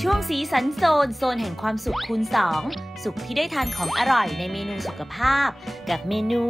ช่วงสีสันโซน โซนแห่งความสุขคูณ 2 สุขที่ได้ทานของอร่อยในเมนูสุขภาพ กับเมนู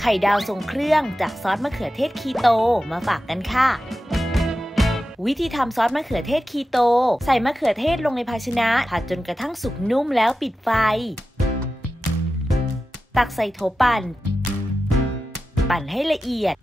ไข่ดาวทรงเครื่องจากซอสมะเขือเทศคีโตมาฝากกันค่ะ วิธีทำซอสมะเขือเทศคีโต ใส่มะเขือเทศลงในภาชนะ ผัดจนกระทั่งสุกนุ่มแล้วปิดไฟ ตักใส่โถปั่น ปั่นให้ละเอียด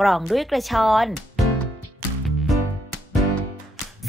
กรองด้วยกระชอน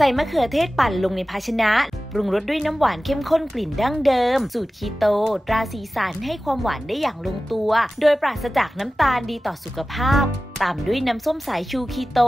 ใส่มะเขือเทศปั่นลงในภาชนะปรุงรสด้วยน้ำหวานเข้มข้นกลิ่นดั้งเดิม สูตรคีโต ตราสีสันให้ความหวานได้อย่างลงตัว โดยปราศจากน้ำตาลดีต่อสุขภาพ ตามด้วยน้ำส้มสายชูคีโต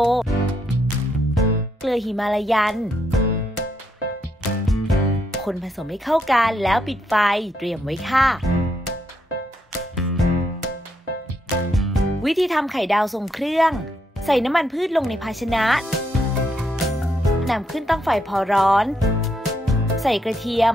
เกลือหิมาลายัน คนผสมให้เข้ากันแล้วปิดไฟเตรียมไว้ค่ะ วิธีทำไข่ดาวทรงเครื่อง ใส่น้ำมันพืชลงในภาชนะ นำขึ้นตั้งไฟพอร้อน ใส่กระเทียม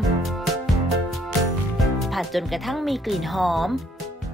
ผัดจนกระทั่งมีกลิ่นหอม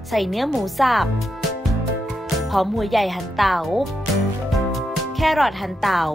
ใส่เนื้อหมูสับหอมหัวใหญ่หั่นเตา๋า แครอทหั่นเตา๋า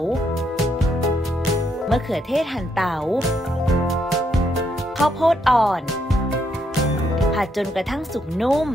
มะเขือเทศหั่นเตา๋า ข้าวโพดอ่อน ผัดจนกระทั่งสุกนุ่ม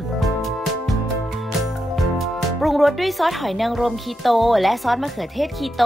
ปรุงรสด้วยซอสหอยนางรมคีโต และซอสมะเขือเทศคีโต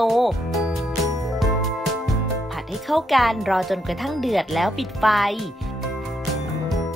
ให้เข้ากันรอจนกระทั่งเดือดแล้วปิดไฟ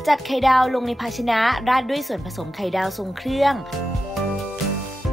จัดไข่ดาวลงในภาชนะราดด้วยส่วนผสมไข่ดาวทรงเครื่อง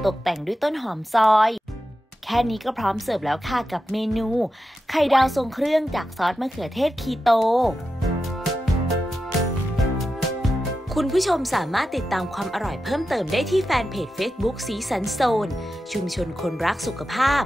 ตกแต่งด้วยต้นหอมซอย แค่นี้ก็พร้อมเสิร์ฟแล้วค่ะกับเมนู ไข่ดาวทรงเครื่องจากซอสมะเขือเทศคีโต คุณผู้ชมสามารถติดตามความอร่อยเพิ่มเติมได้ที่ fanpage Facebook สีสันโซน ชุมชนคนรักสุขภาพ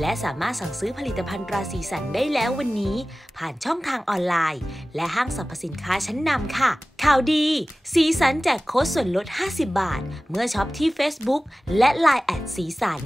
และสามารถสั่งซื้อผลิตภัณฑ์ตราสีสันได้แล้ววันนี้ ผ่านช่องทางออนไลน์ และห้างสรรพสินค้าชั้นนำค่ะ ข่าวดี สีสันแจกโค้ดส่วนลด 50 บาท เมื่อช็อปที่ Facebook และ Line add สีสัน